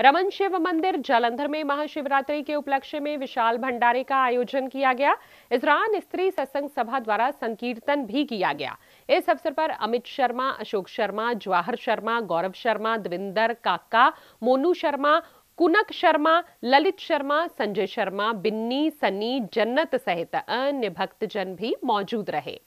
रमन शिव मंदिर, जालंधर में महाशिवरात्रि के उपलक्ष्य में विशाल भंडारे का आयोजन किया गया। इस दौरान स्त्री सत्संग सभा द्वारा संकीर्तन भी किया गया। इस अवसर पर अमित शर्मा, अशोक शर्मा, जवाहर शर्मा, गौरव शर्मा, दविंदर काका, मोनू शर्मा, कुनक शर्मा, ललित शर्मा, संजय शर्मा, बिन्नी सन्नी जन्नत सहित अन्य भक्तजन भी मौजूद रहे।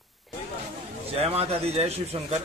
जय माता दी जय शिव शंकर।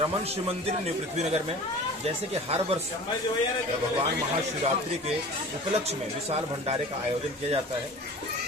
रमन शिव मंदिर न्यू पृथ्वीनगर में, जैसे कि हर वर्ष भगवान महाशिवरात्रि के उपलक्ष्य में विशाल भंडारे का आयोजन किया जाता है।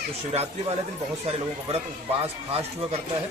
तो शिवरात्रि वाले दिन बहुत सारे लोगों को व्रत उपवास फास्ट हुआ करता है,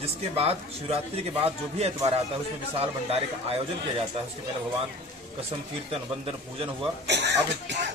जिसके बाद, शिवरात्रि के बाद जो भी एतवार आता है, उसमें विशाल भंडारे का आयोजन किया जाता है। उसके पहले भगवान कसम कीर्तन बंदन, पूजन हुआ। अब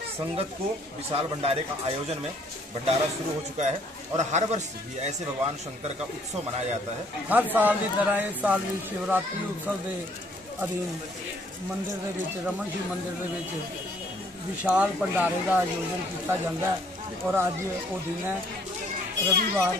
संगत को विशाल भंडारे का आयोजन में भंडारा शुरू हो चुका है और हर वर्ष भी ऐसे भगवान शंकर का उत्सव मनाया जाता है। हर साल की तरह, इस साल भी शिवरात्रि उत्सव के अधीन मंदिर के रमन जी मंदिर के ਵਿਸ਼ਾਲ ਭੰਡਾਰੇ ਦਾ ਆਯੋਜਨ ਕੀਤਾ ਜਾਂਦਾ ਔਰ ਅੱਜ ਉਹ ਦਿਨ ਹੈ। ਰਵੀਵਾਰ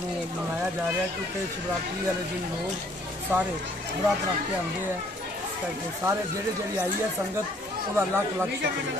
ਨੂੰ ਮਨਾਇਆ ਜਾ ਰਿਹਾ ਕਿਉਂਕਿ ਸ਼ਿਵਰਾਤਰੀ ਵਾਲੇ ਦਿਨ ਲੋਕ ਸਾਰੇ ਬੁਰਾ ਰੱਖ ਆਉਂਦੇ ਆ ਸਾਰੇ ਜਿਹੜੇ ਜਿਹੜੀ ਆਈ ਹੈ ਸੰਗਤ, ਉਹਦਾ ਲੱਖ ਲੱਖ ਸ਼ੁਕਰੀਆ।